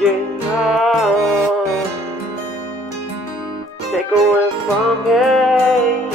Yeah. Take away from me.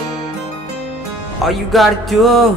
All you gotta do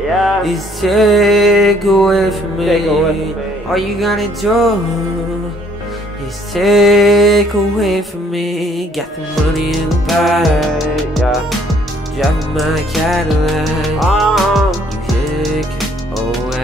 Yeah. is take away from me. Take away from me. All you gotta do is take away from me. Got the money in the bag, Yeah. driving my Cadillac. Uh, You take away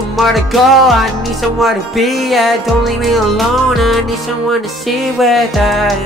somewhere to go, I need somewhere to be at. Don't leave me alone, I need someone to see with that.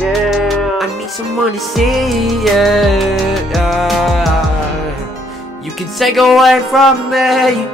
yeah. I need someone to see yeah. You can take away from me.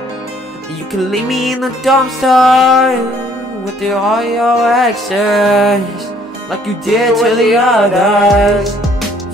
You can leave me in the dumpster with the, all your exes, like you did to the others.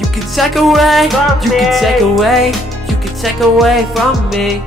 You can take away, you can take away, you can take away from me.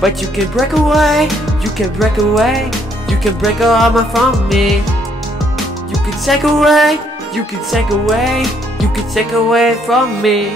But you can break away, you can break away, you can break a armor from me. You can take away, you can take away, you can take away from me.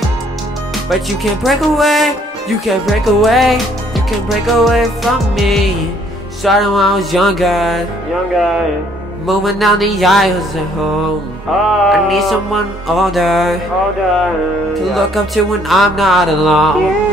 But you can break away, you can break away, you can break away from me. Starting when I was younger, Young guy. moving down the aisles at home. Oh, I need oh. someone older Hold on. to look up to when I'm not alone. And now I'm looking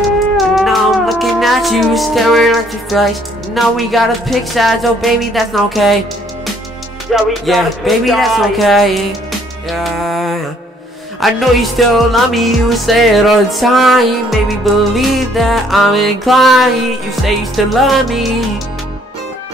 at you, staring at your face. No, we gotta pick sides, oh baby, that's not okay. Yeah, we Yeah, gotta baby, that's sides. okay. Yeah. I know you still love me, you say it all the time. Baby, believe that I'm inclined. You say you still love me.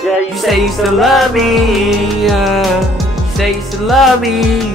Yeah, You say you still love me. Yeah. You say you still love me.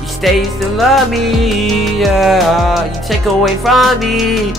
You say you still love me. Yeah. You take away from me.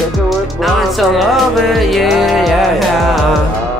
Oh, I'm in so over you, yeah, yeah.